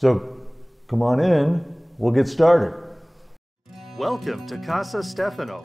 So come on in, we'll get started. Welcome to Casa Stefano.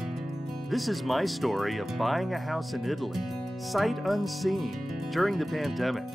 This is my story of buying a house in Italy, sight unseen, during the pandemic,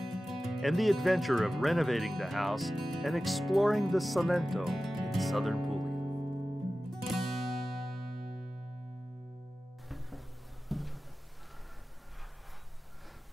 and the adventure of renovating the house and exploring the Salento in southern Puglia.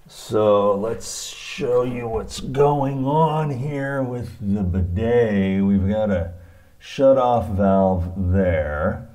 So let's show you what's going on here with the bidet. We've got a shut off valve there.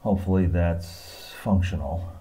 Hopefully that's functional.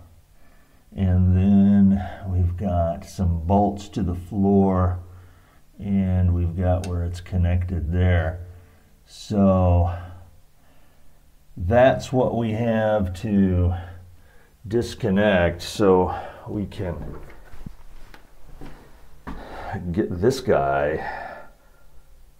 And then we've got some bolts to the floor and we've got where it's connected there. So that's what we have to disconnect so we can get this guy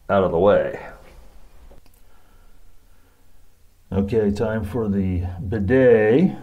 out of the way. Okay, time for the bidet.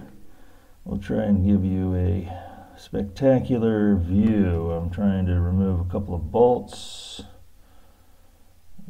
We'll try and give you a spectacular view. I'm trying to remove a couple of bolts.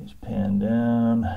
Just pan down.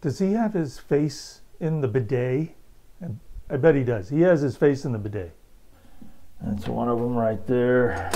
Does he have his face in the bidet? I bet he does. He has his face in the bidet. That's one of them right there.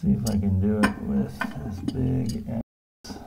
See if I can do it with this big ass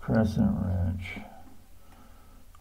crescent wrench,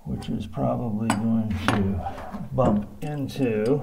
which is probably going to bump into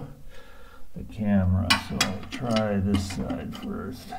the camera. So I'll try this side first.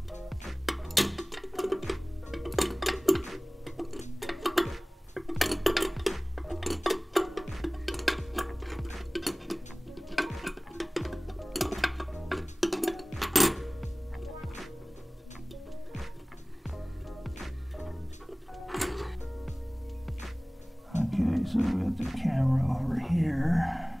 Got the camera over here.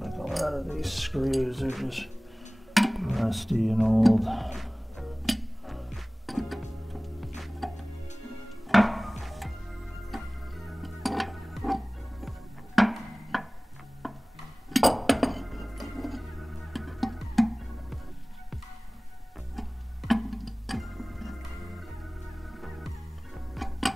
Like a lot of these screws are just rusty and old.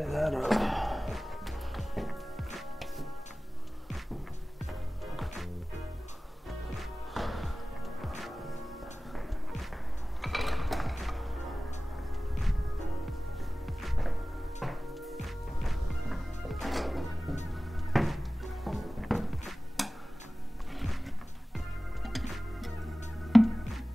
Pry that up.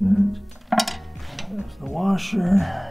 Nut. There's the washer.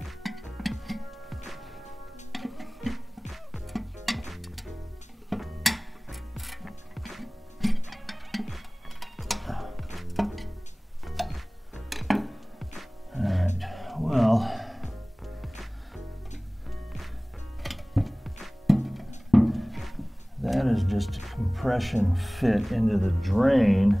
Just compression fit into the drain.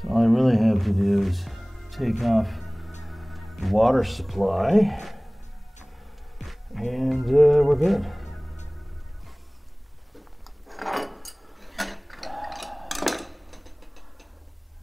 So all I really have to do is take off the water supply and uh, we're good.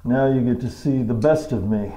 Now you get to see the best of me.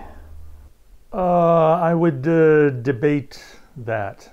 Uh, I would uh, debate that.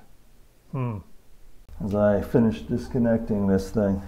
Hmm. as I finish disconnecting this thing.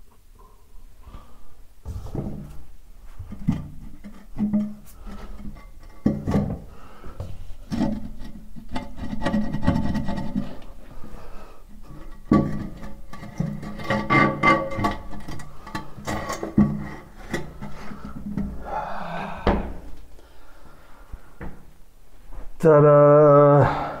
Ta-da!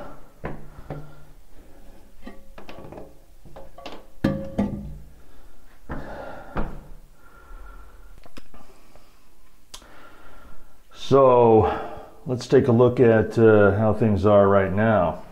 So let's take a look at uh, how things are right now.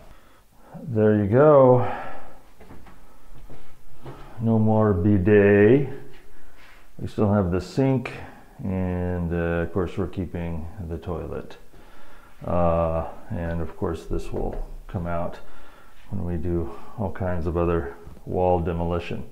There you go. No more bidet. We still have the sink And uh, of course, we're keeping the toilet. Uh, and of course, this will come out when we do all kinds of other wall demolition.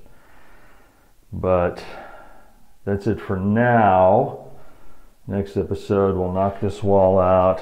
But that's it for now. Next episode, we'll knock this wall out,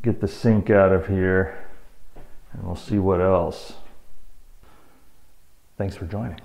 get the sink out of here, and we'll see what else. Thanks for joining.